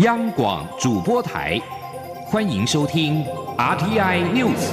央广主播台，欢迎收听 RTI News。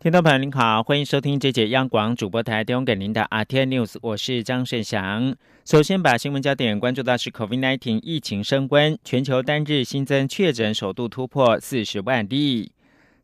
听众朋友您好，欢迎收听这节央广主播台提供给您的 RTI News，我是张顺祥。首先把新闻焦点关注到是 COVID-19 疫情升温，全球单日新增确诊首度突破四十万例。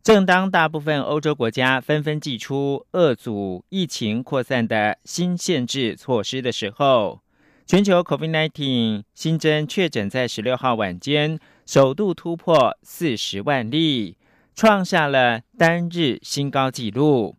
正当大部分欧洲国家纷纷祭出遏阻疫情扩散的新限制措施的时候，全球 COVID-19 新增确诊在十六号晚间首度突破四十万例，创下了单日新高纪录。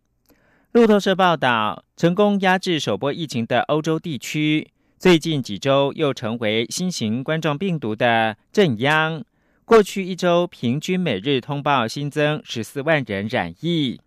路透社报道，成功压制首波疫情的欧洲地区，最近几周又成为新型冠状病毒的镇央。过去一周平均每日通报新增十四万人染疫。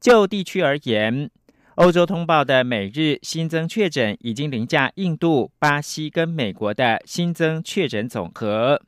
就地区而言，欧洲通报的每日新增确诊已经凌驾印度、巴西跟美国的新增确诊总和。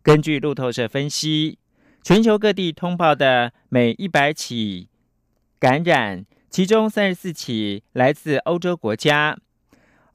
根据路透社分析，全球各地通报的每一百起感染，其中三十四起来自欧洲国家。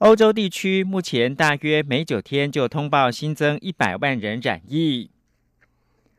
欧洲地区目前大约每九天就通报新增一百万人染疫，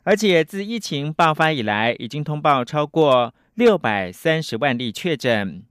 而且自疫情爆发以来，已经通报超过六百三十万例确诊。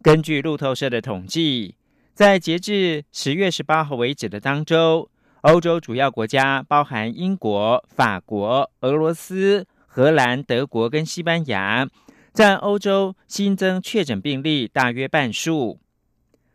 根据路透社的统计，在截至十月十八号为止的当周，欧洲主要国家包含英国、法国、俄罗斯、荷兰、德国跟西班牙，占欧洲新增确诊病例大约半数。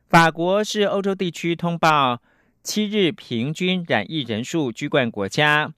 法国是欧洲地区通报七日平均染疫人数居冠国家，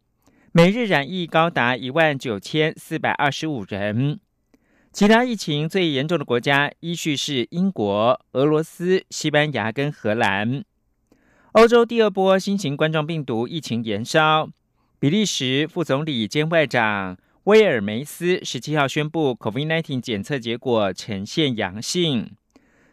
每日染疫高达一万九千四百二十五人。其他疫情最严重的国家依序是英国、俄罗斯、西班牙跟荷兰。欧洲第二波新型冠状病毒疫情延烧，比利时副总理兼外长威尔梅斯十七号宣布，COVID-19 检测结果呈现阳性。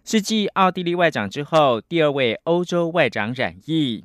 是继奥地利外长之后第二位欧洲外长染疫。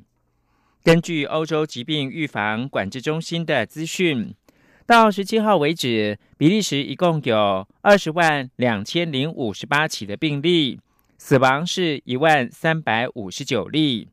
根据欧洲疾病预防管制中心的资讯，到十七号为止，比利时一共有二十万两千零五十八起的病例，死亡是一万三百五十九例。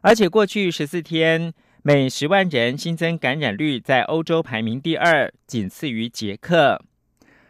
而且过去十四天，每十万人新增感染率在欧洲排名第二，仅次于捷克。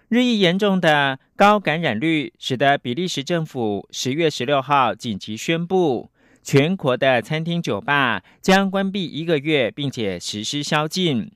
日益严重的高感染率，使得比利时政府十月十六号紧急宣布，全国的餐厅、酒吧将关闭一个月，并且实施宵禁。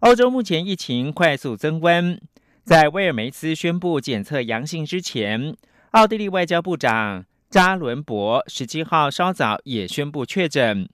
欧洲目前疫情快速增温，在威尔梅斯宣布检测阳性之前，奥地利外交部长扎伦博十七号稍早也宣布确诊。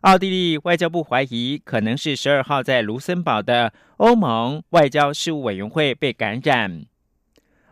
奥地利外交部怀疑可能是十二号在卢森堡的欧盟外交事务委员会被感染，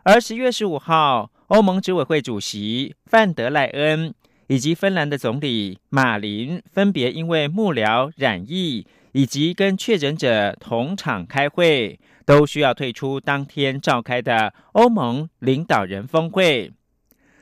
而十月十五号，欧盟执委会主席范德赖恩以及芬兰的总理马林分别因为幕僚染疫以及跟确诊者同场开会，都需要退出当天召开的欧盟领导人峰会。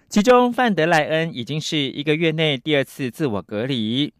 其中，范德赖恩已经是一个月内第二次自我隔离。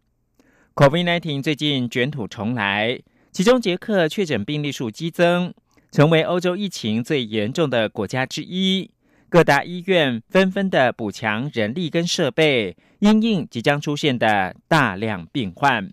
COVID-19 最近卷土重来，其中捷克确诊病例数激增，成为欧洲疫情最严重的国家之一。各大医院纷纷的补强人力跟设备，因应即将出现的大量病患。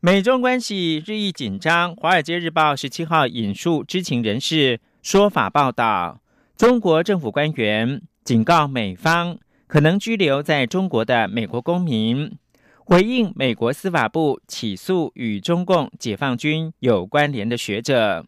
美中关系日益紧张，《华尔街日报》十七号引述知情人士说法报道，中国政府官员警告美方。可能拘留在中国的美国公民，回应美国司法部起诉与中共解放军有关联的学者。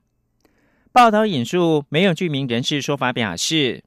报道引述没有具名人士说法表示，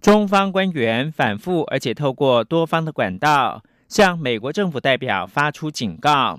中方官员反复而且透过多方的管道向美国政府代表发出警告，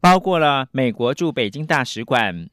包括了美国驻北京大使馆。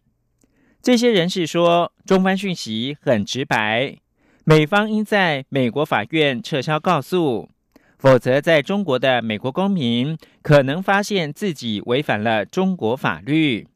这些人士说，中方讯息很直白。美方应在美国法院撤销告诉，否则在中国的美国公民可能发现自己违反了中国法律。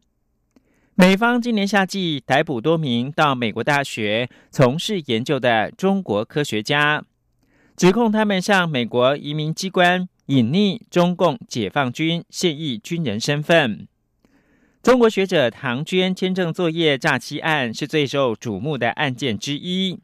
美方今年夏季逮捕多名到美国大学从事研究的中国科学家，指控他们向美国移民机关隐匿中共解放军现役军人身份。中国学者唐娟签证作业诈欺案是最受瞩目的案件之一。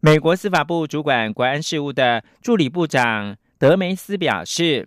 美国司法部主管国安事务的助理部长德梅斯表示，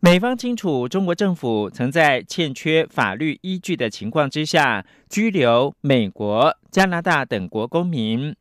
美方清楚中国政府曾在欠缺法律依据的情况之下拘留美国、加拿大等国公民，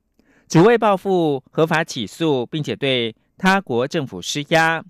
只为报复合法起诉，并且对他国政府施压。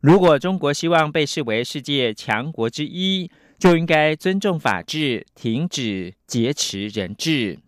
如果中国希望被视为世界强国之一，就应该尊重法治，停止劫持人质。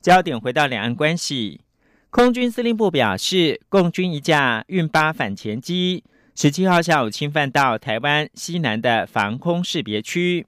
焦点回到两岸关系，空军司令部表示，共军一架运八反潜机十七号下午侵犯到台湾西南的防空识别区。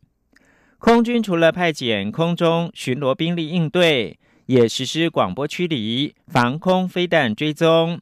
空军除了派遣空中巡逻兵力应对，也实施广播驱离、防空飞弹追踪。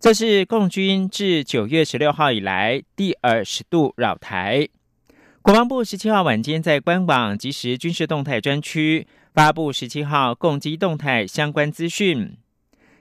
这是共军自九月十六号以来第二十度扰台。国防部十七号晚间在官网即时军事动态专区发布十七号攻击动态相关资讯。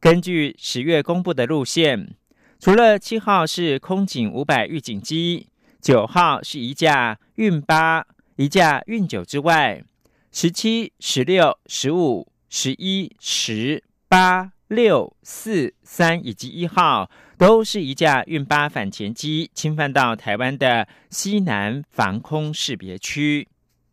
根据十月公布的路线，除了七号是空警五百预警机，九号是一架运八、一架运九之外，十七、十六、十五、十一、十八。六四三以及一号都是一架运八反潜机侵犯到台湾的西南防空识别区。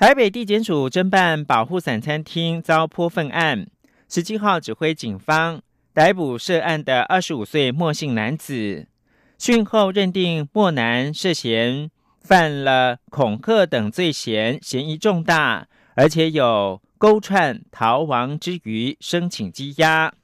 台北地检署侦办保护伞餐厅遭泼粪案，十七号指挥警方逮捕涉案的二十五岁莫姓男子，讯后认定莫男涉嫌犯了恐吓等罪嫌，嫌疑重大，而且有。勾串逃亡之余，申请羁押。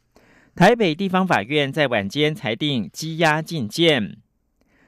台北地方法院在晚间裁定羁押禁见。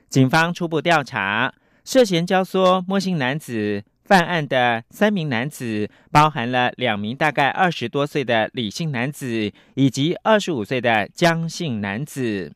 警方初步调查，涉嫌教唆莫姓男子犯案的三名男子，包含了两名大概二十多岁的李姓男子，以及二十五岁的江姓男子。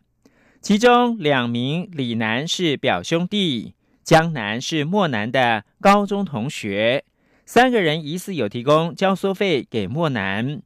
其中两名李男是表兄弟，江南是莫南的高中同学。三个人疑似有提供交缩费给莫南。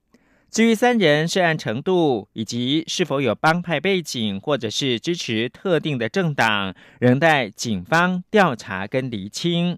至于三人涉案程度以及是否有帮派背景，或者是支持特定的政党，仍待警方调查跟厘清。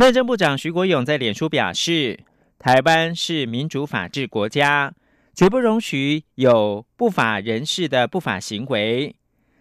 内政部长徐国勇在脸书表示：“台湾是民主法治国家，绝不容许有不法人士的不法行为。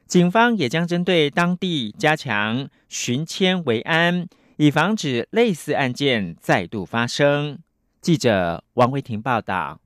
警方也将针对当地加强巡迁维安。”以防止类似案件再度发生。记者王维婷报道。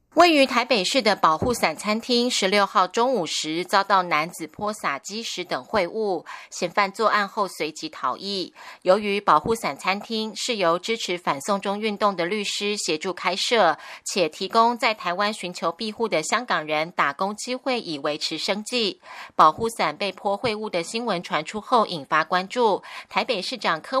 位于台北市的保护伞餐厅，十六号中午时遭到男子泼洒鸡屎等秽物，嫌犯作案后随即逃逸。由于保护伞餐厅是由支持反送中运动的律师协助开设，且提供在台湾寻求庇护的香港人打工机会以维持生计，保护伞被泼秽物的新闻传出后引发关注。台北市长柯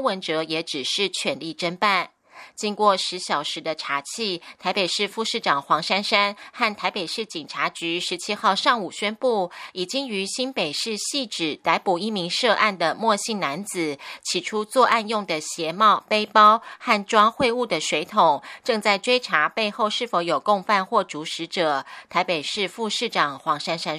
文哲也指示全力侦办。经过十小时的查缉，台北市副市长黄珊珊和台北市警察局十七号上午宣布，已经于新北市细致逮捕一名涉案的莫姓男子。起初作案用的鞋帽、背包和装秽物的水桶，正在追查背后是否有共犯或主使者。台北市副市长黄珊珊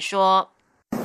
说：“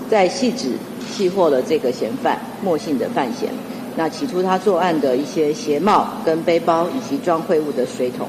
在细致细获了这个嫌犯莫姓的犯嫌。”那起初他作案的一些鞋帽、跟背包以及装秽物的水桶，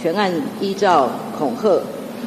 全案依照恐吓、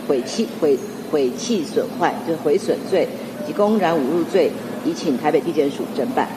毁弃、毁毁弃损坏，就是毁损罪以及公然侮辱罪，已请台北地检署侦办。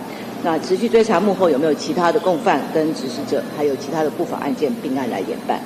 那持续追查幕后有没有其他的共犯跟指使者，还有其他的不法案件并案来研办。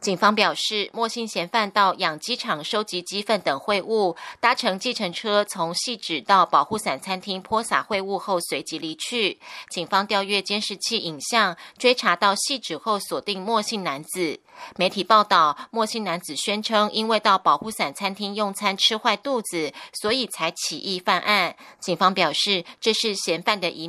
警方表示，莫姓嫌犯到养鸡场收集鸡粪等秽物，搭乘计程车从细致到保护伞餐厅泼洒秽物后随即离去。警方调阅监视器影像，追查到细致后锁定莫姓男子。媒体报道，莫姓男子宣称因为到保护伞餐厅用餐吃坏肚子，所以才起意犯案。警方表示，这是嫌犯的一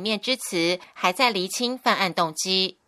面之词，还在厘清犯案动机。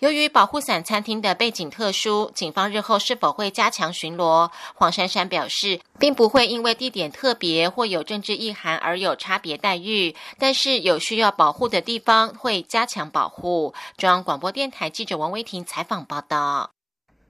由于保护伞餐厅的背景特殊，警方日后是否会加强巡逻？黄珊珊表示，并不会因为地点特别或有政治意涵而有差别待遇，但是有需要保护的地方会加强保护。中央广播电台记者王威婷采访报道。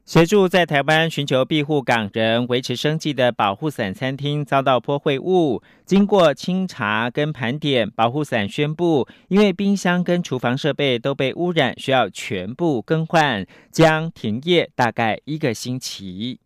协助在台湾寻求庇护港人维持生计的保护伞餐厅遭到泼秽物，经过清查跟盘点，保护伞宣布，因为冰箱跟厨房设备都被污染，需要全部更换，将停业大概一个星期。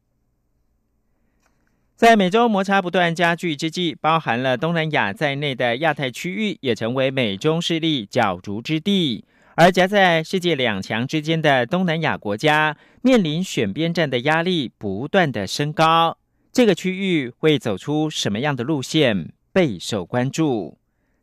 在美洲摩擦不断加剧之际，包含了东南亚在内的亚太区域也成为美中势力角逐之地。而夹在世界两强之间的东南亚国家，面临选边站的压力不断的升高。这个区域会走出什么样的路线，备受关注。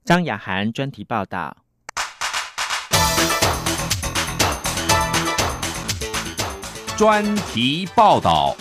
张雅涵专题报道。专题报道。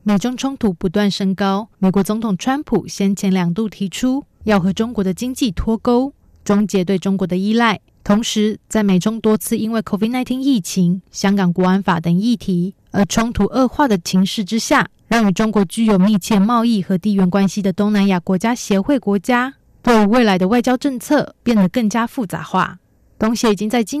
美中冲突不断升高，美国总统川普先前两度提出。要和中国的经济脱钩，终结对中国的依赖。同时，在美中多次因为 COVID-19 疫情、香港国安法等议题而冲突恶化的情势之下，让与中国具有密切贸易和地缘关系的东南亚国家协会国家，对未来的外交政策变得更加复杂化。东协已经在今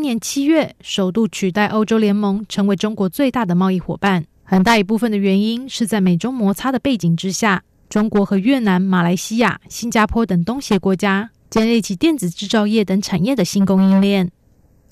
年七月首度取代欧洲联盟，成为中国最大的贸易伙伴。很大一部分的原因是在美中摩擦的背景之下。中国和越南、马来西亚、新加坡等东协国家建立起电子制造业等产业的新供应链，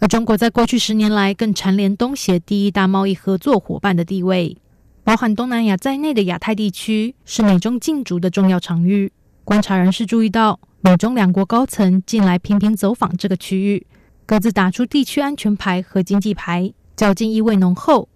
而中国在过去十年来更蝉联东协第一大贸易合作伙伴的地位。包含东南亚在内的亚太地区是美中竞逐的重要场域。观察人士注意到，美中两国高层近来频频走访这个区域，各自打出地区安全牌和经济牌，较劲意味浓厚。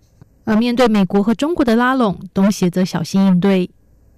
而面对美国和中国的拉拢，东协则小心应对。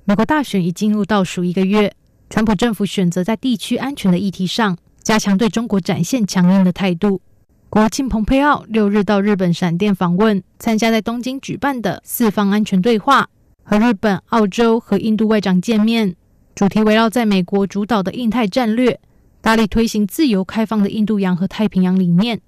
美国大选已进入倒数一个月，川普政府选择在地区安全的议题上加强对中国展现强硬的态度。国务卿蓬佩奥六日到日本闪电访问，参加在东京举办的四方安全对话，和日本、澳洲和印度外长见面，主题围绕在美国主导的印太战略，大力推行自由开放的印度洋和太平洋理念，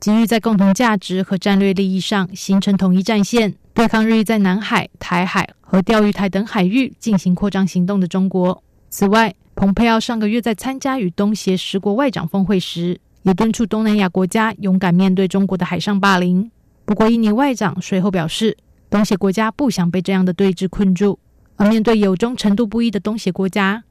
急于在共同价值和战略利益上形成统一战线。对抗日益在南海、台海和钓鱼台等海域进行扩张行动的中国。此外，蓬佩奥上个月在参加与东协十国外长峰会时，也敦促东南亚国家勇敢面对中国的海上霸凌。不过，印尼外长随后表示，东协国家不想被这样的对峙困住。而面对有中程度不一的东协国家，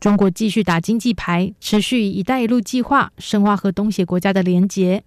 中国继续打经济牌，持续以“一带一路”计划深化和东协国家的连结。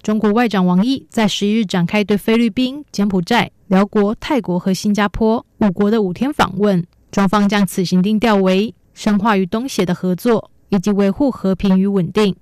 中国外长王毅在十一日展开对菲律宾、柬埔寨。辽国、泰国和新加坡五国的五天访问，双方将此行定调为深化与东协的合作，以及维护和平与稳定。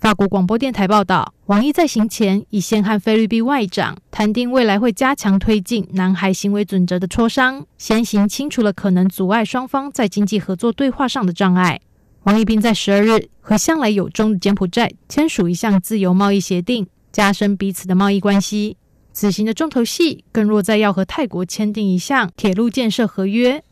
法国广播电台报道，王毅在行前已先和菲律宾外长谈定未来会加强推进南海行为准则的磋商，先行清除了可能阻碍双方在经济合作对话上的障碍。王毅并在十二日和向来有中的柬埔寨签署一项自由贸易协定，加深彼此的贸易关系。此行的重头戏更落在要和泰国签订一项铁路建设合约，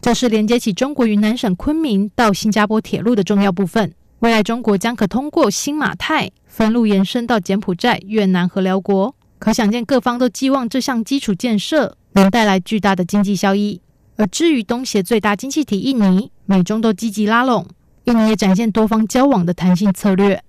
这是连接起中国云南省昆明到新加坡铁路的重要部分。未来中国将可通过新马泰分路延伸到柬埔寨、越南和辽国，可想见各方都寄望这项基础建设能带来巨大的经济效益。而至于东协最大经济体印尼，美中都积极拉拢，印尼也展现多方交往的弹性策略。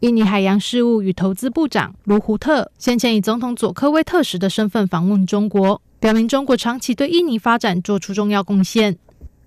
印尼海洋事务与投资部长卢胡特先前以总统佐科威特时的身份访问中国，表明中国长期对印尼发展做出重要贡献。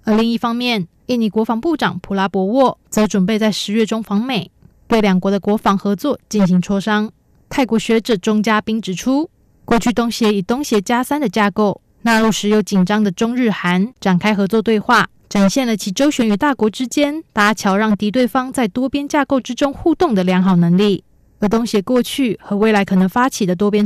而另一方面，印尼国防部长普拉博沃则准备在十月中访美，对两国的国防合作进行磋商。泰国学者钟嘉宾指出，过去东协以东协加三的架构纳入时有紧张的中日韩展开合作对话。展现了其周旋于大国之间搭桥，让敌对方在多边架构之中互动的良好能力。而东协过去和未来可能发起的多边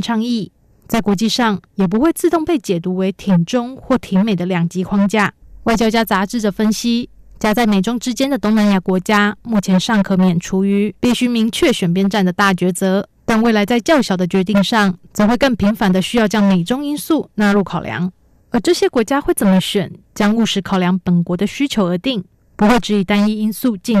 倡议，在国际上也不会自动被解读为挺中或挺美的两极框架。外交家杂志则分析，夹在美中之间的东南亚国家，目前尚可免除于必须明确选边站的大抉择，但未来在较小的决定上，则会更频繁的需要将美中因素纳入考量。而这些国家会怎么选，将务实考量本国的需求而定，不会只以单一因素进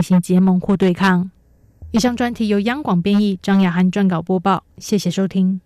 行结盟或对抗。以上专题由央广编译，张雅涵撰稿播报。谢谢收听。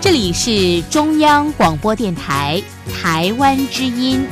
这里是中央广播电台台湾之音。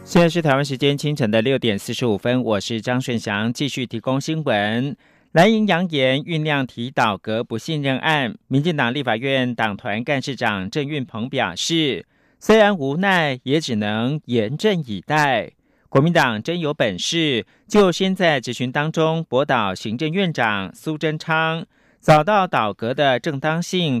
现在是台湾时间清晨的六点四十五分，我是张顺祥，继续提供新闻。蓝营扬言酝酿提倒阁不信任案，民进党立法院党团干事长郑运鹏表示，虽然无奈，也只能严阵以待。国民党真有本事，就先在质询当中驳倒行政院长苏贞昌，找到倒阁的正当性，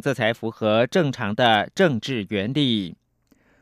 这才符合正常的政治原理。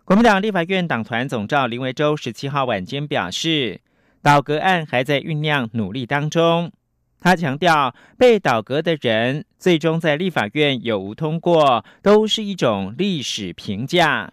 国民党立法院党团总召林维洲十七号晚间表示，倒阁案还在酝酿努力当中。他强调，被倒阁的人最终在立法院有无通过，都是一种历史评价。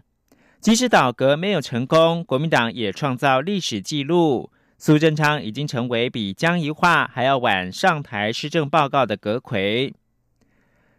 即使倒阁没有成功，国民党也创造历史记录。苏贞昌已经成为比江宜桦还要晚上台施政报告的阁魁。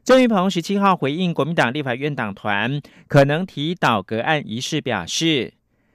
郑云鹏十七号回应国民党立法院党团可能提倒阁案一事，表示，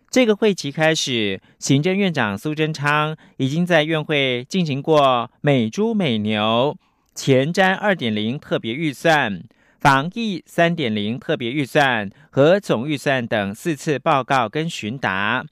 这个会期开始，行政院长苏贞昌已经在院会进行过美猪美牛、前瞻二点零特别预算、防疫三点零特别预算和总预算等四次报告跟询答，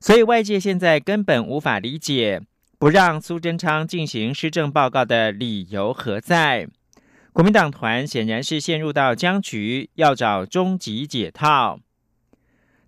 所以外界现在根本无法理解不让苏贞昌进行施政报告的理由何在。国民党团显然是陷入到僵局，要找终极解套。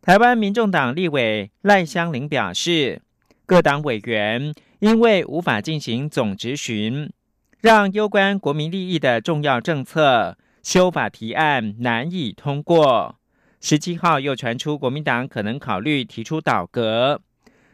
台湾民众党立委赖香林表示，各党委员因为无法进行总质询，让攸关国民利益的重要政策修法提案难以通过。十七号又传出国民党可能考虑提出倒阁，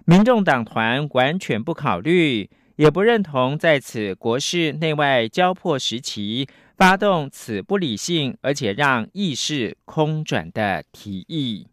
民众党团完全不考虑，也不认同在此国事内外交迫时期。发动此不理性而且让意识空转的提议。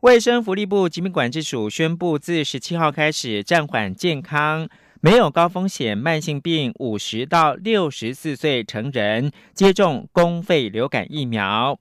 卫生福利部疾病管制署宣布，自十七号开始暂缓健康、没有高风险慢性病五十到六十四岁成人接种公费流感疫苗。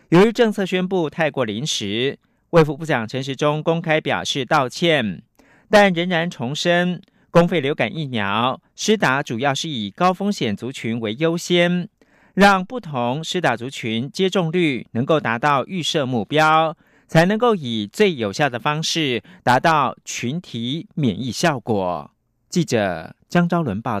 由于政策宣布太过临时，卫福部长陈时中公开表示道歉，但仍然重申。公费流感疫苗施打主要是以高风险族群为优先，让不同施打族群接种率能够达到预设目标，才能够以最有效的方式达到群体免疫效果。记者江昭伦报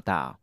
道：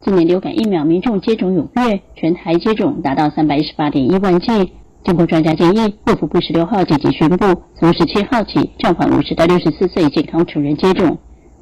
今年流感疫苗民众接种踊跃，全台接种达到三百一十八点一万剂。经过专家建议，卫福部十六号紧急宣布，从十七号起暂缓五十到六十四岁健康成人接种。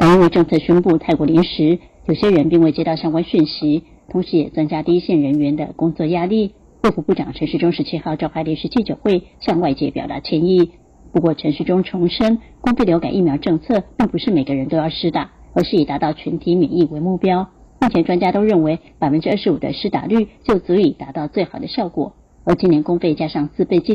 但因为政策宣布太过临时，有些人并未接到相关讯息，同时也增加第一线人员的工作压力。卫福部长陈时中十七号召开临时记者会，向外界表达歉意。不过，陈时中重申，公费流感疫苗政策并不是每个人都要施打，而是以达到群体免疫为目标。目前专家都认为，百分之二十五的施打率就足以达到最好的效果。而今年公费加上自费剂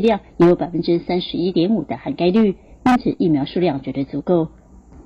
量，也有百分之三十一点五的涵盖率，因此疫苗数量绝对足够。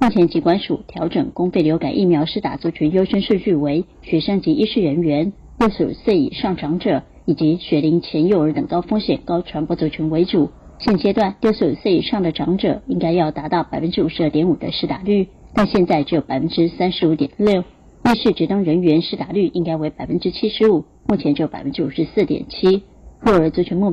目前，疾管署调整公费流感疫苗施打族群优先顺序为学生及医师人员、六十五岁以上长者以及学龄前幼儿等高风险高传播族群为主。现阶段，六十五岁以上的长者应该要达到百分之五十二点五的施打率，但现在只有百分之三十五点六。医师职能人员施打率应该为百分之七十五，目前只有百分之五十四点七。幼儿族群目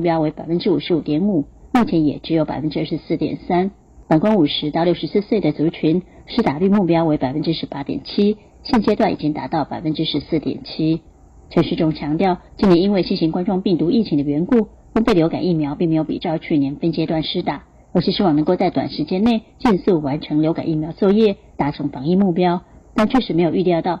标为百分之五十五点五，目前也只有百分之二十四点三。反观五十到六十四岁的族群，施打率目标为百分之十八点七，现阶段已经达到百分之十四点七。陈世忠强调，今年因为新型冠状病毒疫情的缘故，公费流感疫苗并没有比照去年分阶段施打，而是希望能够在短时间内迅速完成流感疫苗作业，达成防疫目标。但确实没有预料到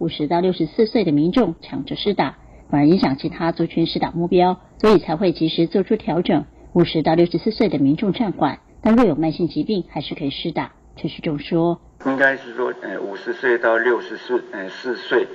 五十到六十四岁的民众抢着施打，反而影响其他族群施打目标，所以才会及时做出调整，五十到六十四岁的民众暂缓。但若有慢性疾病，还是可以施打。陈旭仲说：“应该是说，呃，五十岁到六十四，呃，四岁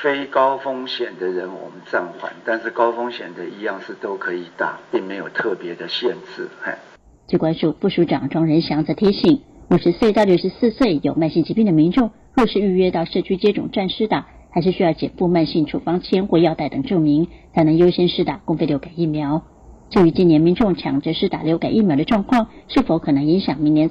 非高风险的人，我们暂缓；但是高风险的一样是都可以打，并没有特别的限制。”嗨。机关署副署长庄仁祥则提醒：五十岁到六十四岁有慢性疾病的民众，若是预约到社区接种站施打，还是需要减负慢性处方签或药袋等证明，才能优先施打公费流感疫苗。至于今年民众抢着施打流感疫苗的状况，是否可能影响明年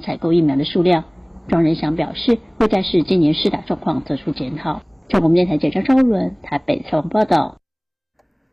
采购疫苗的数量？庄仁祥表示，会在视今年施打状况做出检讨。中国电台记者周伦台北采访报道。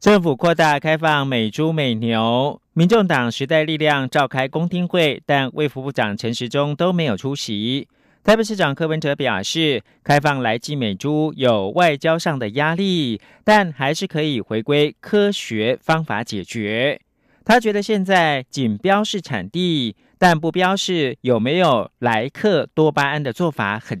政府扩大开放美猪美牛民众党时代力量召开公听会，但卫福部长陈时中都没有出席。台北市长柯文哲表示，开放来自美猪有外交上的压力，但还是可以回归科学方法解决。他觉得现在仅标示产地，但不标示有没有莱克多巴胺的做法很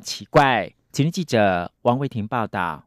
奇怪。请记者王维婷报道。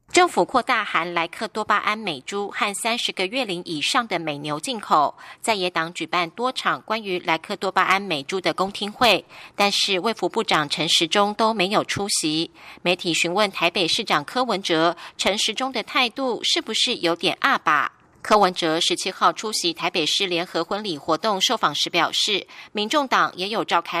政府扩大含莱克多巴胺美猪和三十个月龄以上的美牛进口，在野党举办多场关于莱克多巴胺美猪的公听会，但是卫福部长陈时中都没有出席。媒体询问台北市长柯文哲，陈时中的态度是不是有点阿爸？柯文哲十七号出席台北市联合婚礼活动受访时表示，民众党也有召开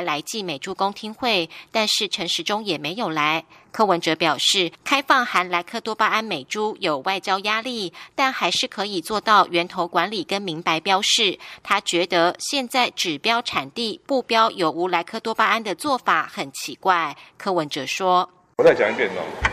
来记美猪公听会，但是陈时中也没有来。柯文哲表示，开放含莱克多巴胺美猪有外交压力，但还是可以做到源头管理跟明白标示。他觉得现在指标产地不标有无莱克多巴胺的做法很奇怪。柯文哲说：“我再讲一遍哦，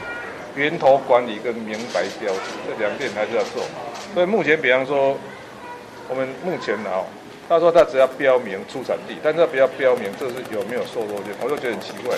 源头管理跟明白标示这两点还是要做。”所以目前，比方说，我们目前啊，他说他只要标明出产地，但是他不要标明这是有没有瘦肉精，我就觉得很奇怪。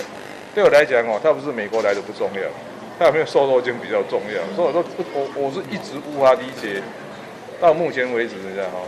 对我来讲哦，他不是美国来的不重要，他有没有瘦肉精比较重要。所以我说，我我是一直无法理解，到目前为止这样哈，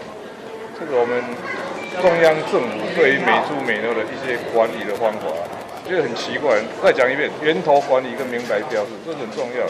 这个我们中央政府对于美猪美牛的一些管理的方法，觉得很奇怪。再讲一遍，源头管理跟明白标示，这很重要。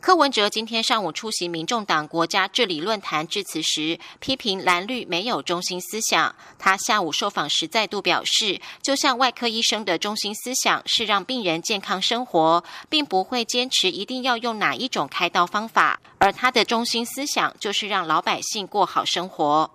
柯文哲今天上午出席民众党国家治理论坛致辞时，批评蓝绿没有中心思想。他下午受访时再度表示，就像外科医生的中心思想是让病人健康生活，并不会坚持一定要用哪一种开刀方法，而他的中心思想就是让老百姓过好生活。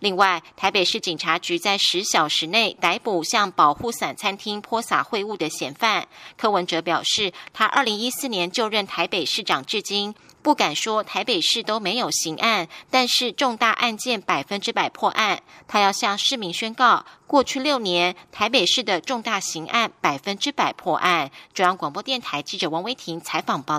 另外，台北市警察局在十小时内逮捕向保护伞餐厅泼洒秽物的嫌犯。柯文哲表示，他二零一四年就任台北市长至今，不敢说台北市都没有刑案，但是重大案件百分之百破案。他要向市民宣告，过去六年台北市的重大刑案百分之百破案。中央广播电台记者王威婷采访报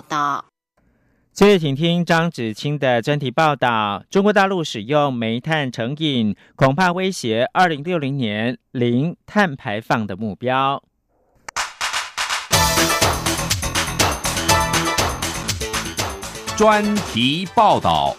道。接着，请听张子清的专题报道：中国大陆使用煤炭成瘾，恐怕威胁二零六零年零碳排放的目标。专题报道：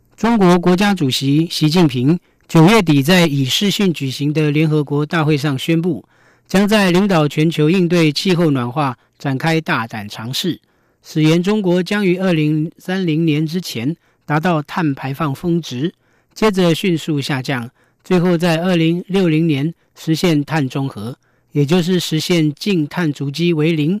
中国国家主席习近平九月底在以视讯举行的联合国大会上宣布。将在领导全球应对气候暖化展开大胆尝试，誓言中国将于二零三零年之前达到碳排放峰值，接着迅速下降，最后在二零六零年实现碳中和，也就是实现净碳足迹为零，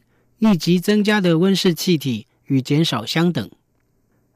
以及增加的温室气体与减少相等。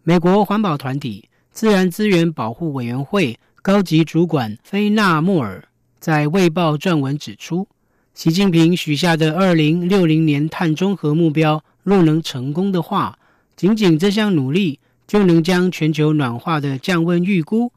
美国环保团体自然资源保护委员会高级主管菲纳莫尔在《卫报》撰文指出。习近平许下的二零六零年碳中和目标，若能成功的话，仅仅这项努力就能将全球暖化的降温预估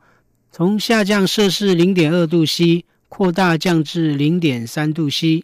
从下降摄氏零点二度 C 扩大降至零点三度 C。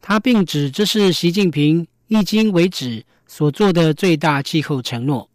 他并指这是习近平迄今为止所做的最大气候承诺。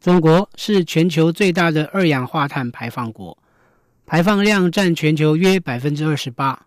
中国是全球最大的二氧化碳排放国，排放量占全球约百分之二十八。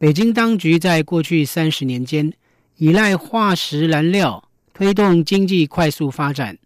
北京当局在过去三十年间依赖化石燃料推动经济快速发展，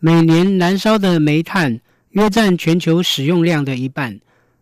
每年燃烧的煤炭约占全球使用量的一半，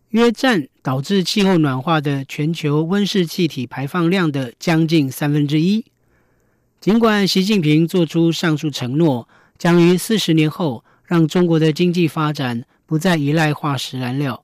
约占导致气候暖化的全球温室气体排放量的将近三分之一。尽管习近平作出上述承诺，将于四十年后让中国的经济发展不再依赖化石燃料，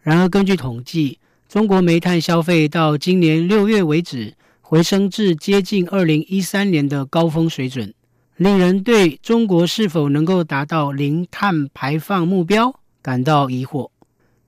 然而根据统计。中国煤炭消费到今年六月为止回升至接近二零一三年的高峰水准，令人对中国是否能够达到零碳排放目标感到疑惑。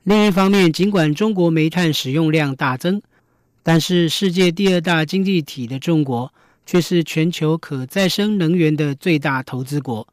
另一方面，尽管中国煤炭使用量大增，但是世界第二大经济体的中国却是全球可再生能源的最大投资国。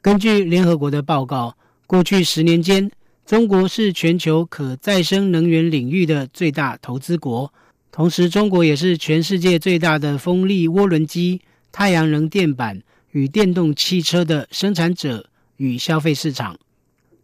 根据联合国的报告，过去十年间。中国是全球可再生能源领域的最大投资国，同时，中国也是全世界最大的风力涡轮机、太阳能电板与电动汽车的生产者与消费市场。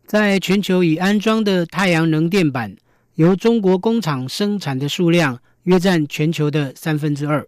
在全球已安装的太阳能电板，由中国工厂生产的数量约占全球的三分之二。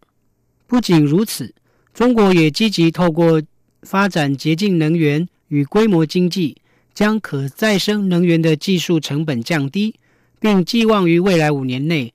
不仅如此，中国也积极透过发展洁净能源与规模经济，将可再生能源的技术成本降低，并寄望于未来五年内，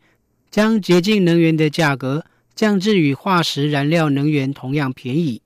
将洁净能源的价格降至与化石燃料能源同样便宜。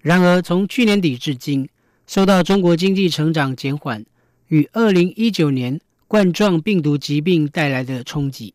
然而，从去年底至今，受到中国经济成长减缓。与二零一九年冠状病毒疾病带来的冲击，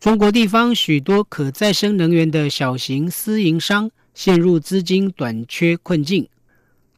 中国地方许多可再生能源的小型私营商陷入资金短缺困境，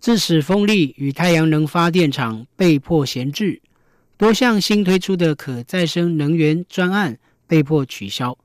致使风力与太阳能发电厂被迫闲置，多项新推出的可再生能源专案被迫取消，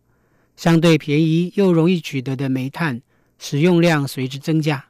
相对便宜又容易取得的煤炭使用量随之增加。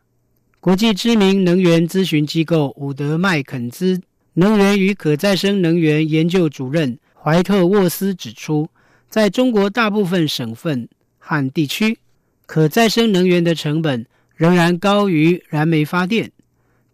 国际知名能源咨询机构伍德麦肯兹。能源与可再生能源研究主任怀特沃斯指出，在中国大部分省份和地区，可再生能源的成本仍然高于燃煤发电，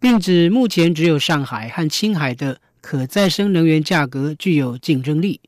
并指目前只有上海和青海的可再生能源价格具有竞争力。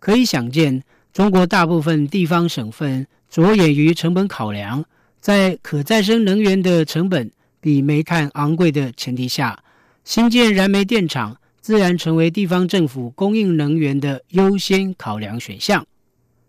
可以想见，中国大部分地方省份着眼于成本考量，在可再生能源的成本比煤炭昂贵的前提下。新建燃煤电厂自然成为地方政府供应能源的优先考量选项。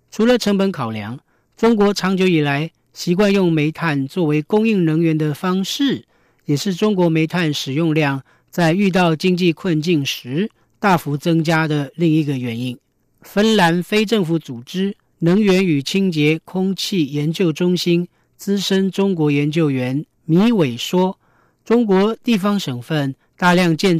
除了成本考量，中国长久以来习惯用煤炭作为供应能源的方式，也是中国煤炭使用量在遇到经济困境时大幅增加的另一个原因。芬兰非政府组织能源与清洁空气研究中心资深中国研究员米伟说：“中国地方省份。”大量建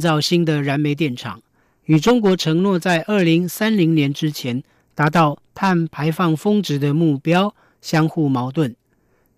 造新的燃煤电厂，与中国承诺在二零三零年之前达到碳排放峰值的目标相互矛盾。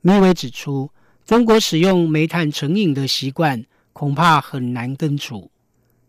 米伟指出，中国使用煤炭成瘾的习惯恐怕很难根除，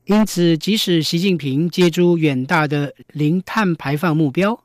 因此，即使习近平接诸远大的零碳排放目标，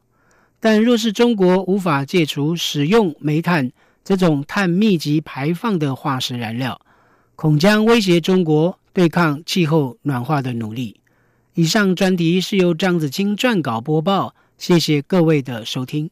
但若是中国无法戒除使用煤炭这种碳密集排放的化石燃料，恐将威胁中国。对抗气候暖化的努力。以上专题是由张子清撰稿播报，谢谢各位的收听。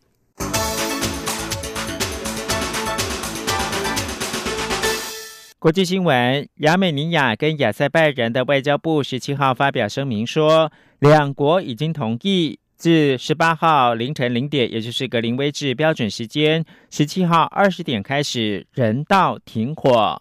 国际新闻：亚美尼亚跟亚塞拜然的外交部十七号发表声明说，两国已经同意自十八号凌晨零点，也就是格林威治标准时间十七号二十点开始人道停火。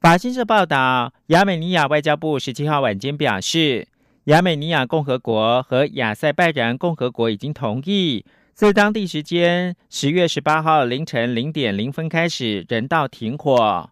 法新社报道，亚美尼亚外交部十七号晚间表示，亚美尼亚共和国和亚塞拜然共和国已经同意自当地时间十月十八号凌晨零点零分开始人道停火。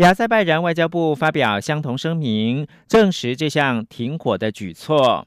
亚塞拜然外交部发表相同声明，证实这项停火的举措。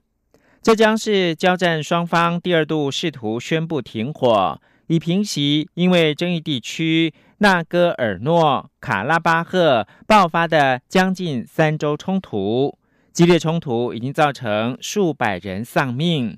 这将是交战双方第二度试图宣布停火，以平息因为争议地区。纳戈尔诺卡拉巴赫爆发的将近三周冲突，激烈冲突已经造成数百人丧命。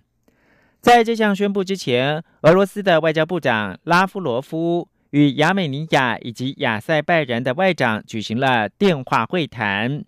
在这项宣布之前，俄罗斯的外交部长拉夫罗夫与亚美尼亚以及亚塞拜然的外长举行了电话会谈，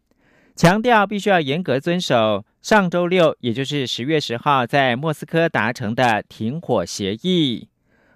强调必须要严格遵守上周六，也就是十月十号在莫斯科达成的停火协议。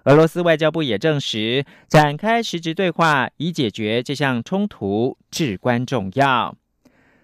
俄罗斯外交部也证实，展开实质对话以解决这项冲突至关重要。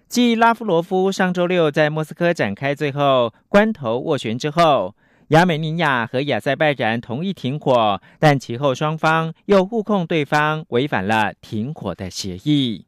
继拉夫罗夫上周六在莫斯科展开最后关头斡旋之后，亚美尼亚和亚塞拜然同意停火，但其后双方又互控对方违反了停火的协议。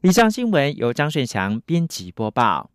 以上新闻由张顺祥编辑播报。